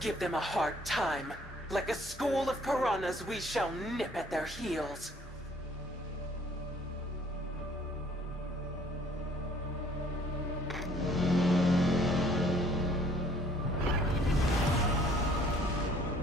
give them a hard time. Like a school of piranhas, we shall nip at their heels.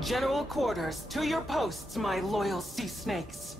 General quarters, to your posts, my loyal sea snakes.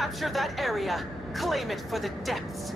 Capture that area! Claim it for the depths!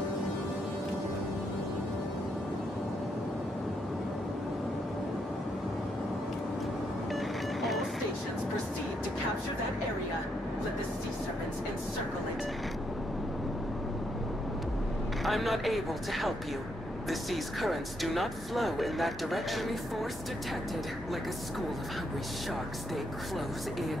I'm not able to help you. The sea's currents do not flow in that direction. Enemy force detected. Like a school of hungry sharks, they close in.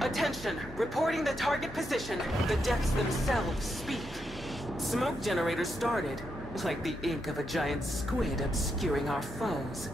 Attention! Reporting the target position. The depths themselves speak. Smoke generator started. Like the ink of a giant squid obscuring our foes.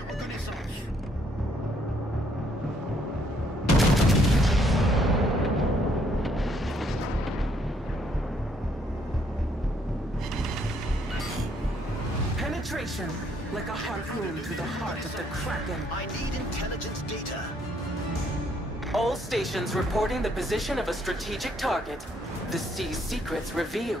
The position of a strategic target. The sea's secrets revealed.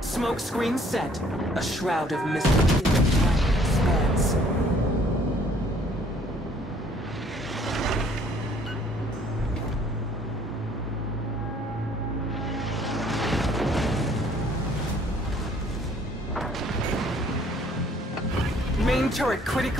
Smoke screen set. A shroud of mystery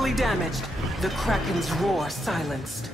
critically damaged. The Kraken's roar silenced.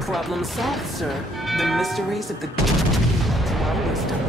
Problem solved, sir. The mysteries of the deep to our wisdom.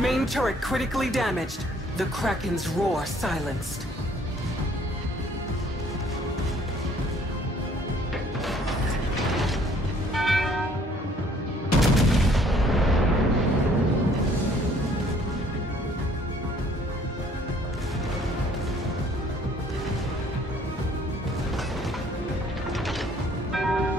Main turret critically damaged. The Kraken's roar silenced.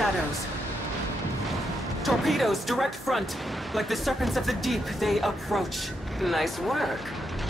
Shadows. Torpedoes direct front! Like the serpents of the deep, they approach. Nice work.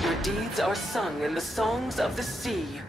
Your deeds are sung in the songs of the sea.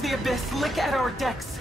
the abyss lick at our decks.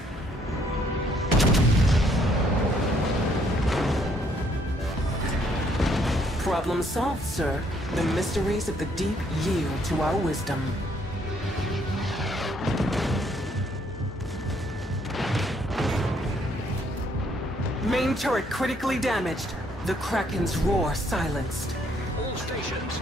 Problem solved, sir. The mysteries of the deep yield to our wisdom. Main turret critically damaged. The Kraken's roar silenced. All stations.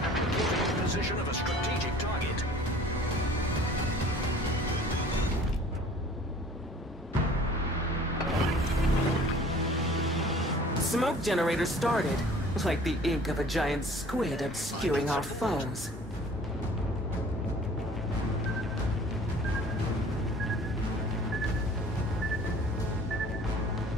Smoke generator started, like the ink of a giant squid obscuring our foes.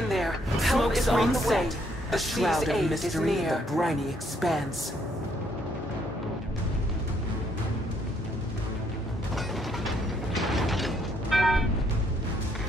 In there. Help is on the way. A shroud of mystery in the briny expanse.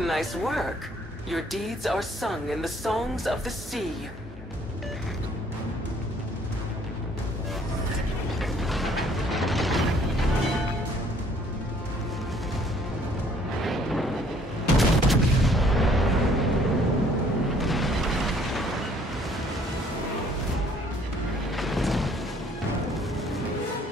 Nice work. Your deeds are sung in the songs of the sea.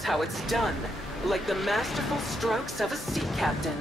That's how it's done. Like the masterful strokes of a sea captain.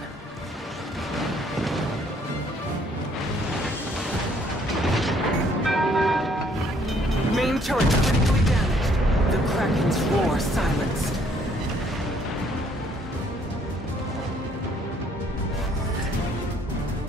Main turret critically damaged. The Kraken's roar silenced.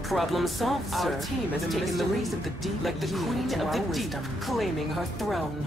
Problem solved, sir. Our team has taken the lead of the deep, like the queen of the deep, claiming her throne.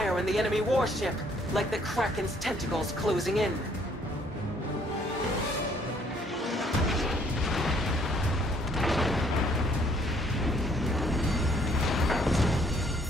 Fire on the enemy warship, like the Kraken's tentacles closing in.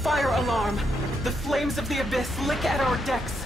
Fire alarm! The flames of the abyss lick at our decks!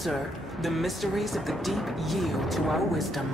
Sir. The mysteries of the deep yield to our wisdom.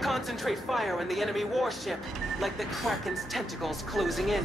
Concentrate fire on the enemy warship, like the Kraken's tentacles closing in.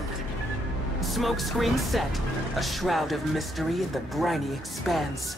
Smoke screen set, a shroud of mystery in the briny expanse.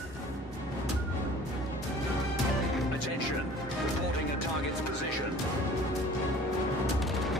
Attention, reporting a target's position.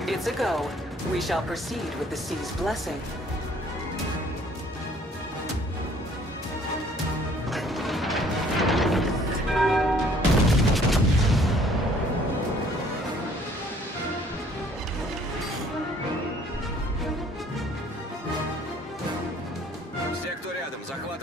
It's a go. We shall proceed with the sea's blessing.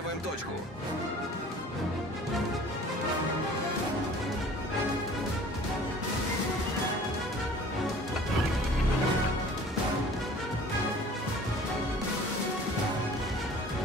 Захватываем точку.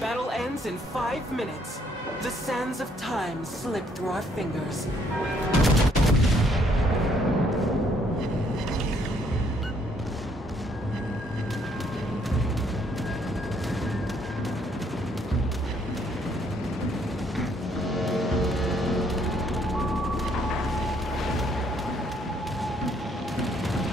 Battle ends in five minutes. The sands of time slip through our fingers.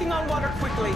Taking on water quickly.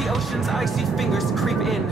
The ocean's icy fingers creep in.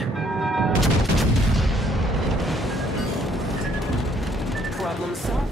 Problem solved.